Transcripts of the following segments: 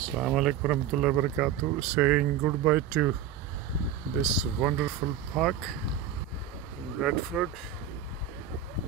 Assalamu alaikum warahmatullahi wabarakatuh. Saying goodbye to this wonderful park in Bradford.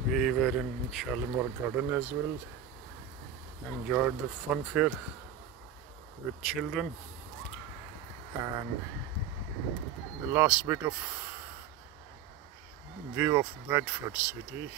We were in Shalimar Garden as well. Enjoyed the fun fair with children and the last bit of view of Bradford city.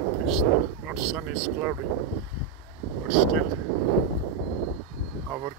hope it's not sunny, it's cloudy, but still, our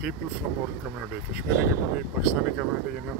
people from our community, Kashmiri community, Pakistani community, you know,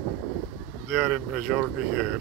they are in majority here.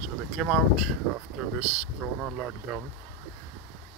So they came out after this Corona lockdown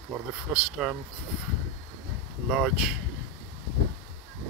for the first time, large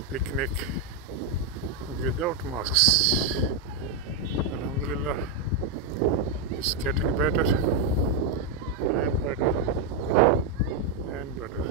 picnic without masks. Alhamdulillah, it's getting better and better and better.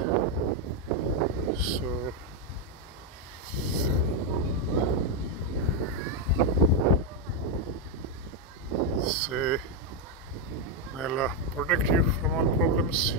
So say may Allah uh, protect you from all problems.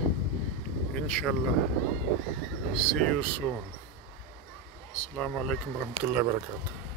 Inshallah. See you soon. Assalamu alaikum warahmatullahi wabarakatuh.